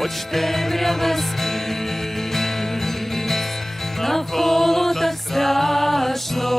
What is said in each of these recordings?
хоч темрява скрізь, навколо так страшно,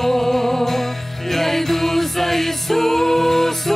я йду за Ісусом,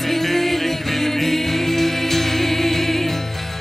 світильник мій,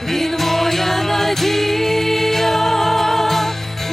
Він моя надія,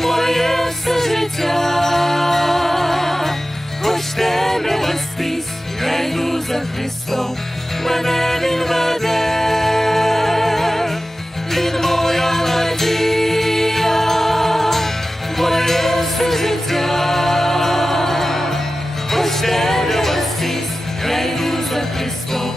моє все життя, хоч темрява скрізь, я йду за Христом, мене Він веде, життя, хоч темрява скрізь, я за Христом,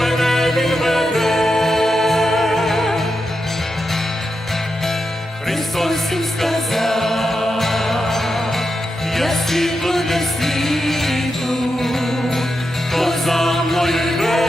мене Він веде. Христос всім сказав, я світло для світу, хто за мною йде,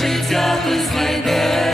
життя той знайде,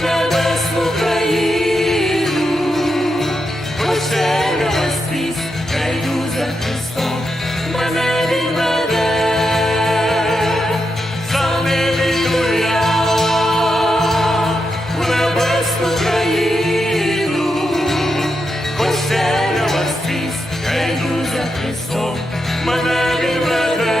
мене відведе.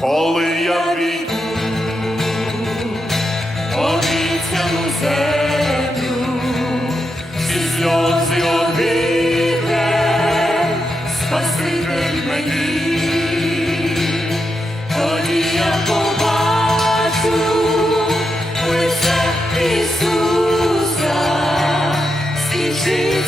Коли я війду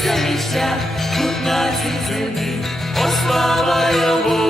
світиться місця, тут на цій землі, о йому,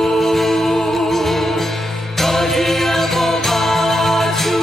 тоді я побачу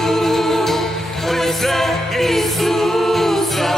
лице Ісуса,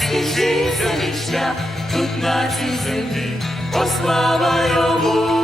свіжиться місця, тут на цій землі, о йому.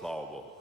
Слава Богу.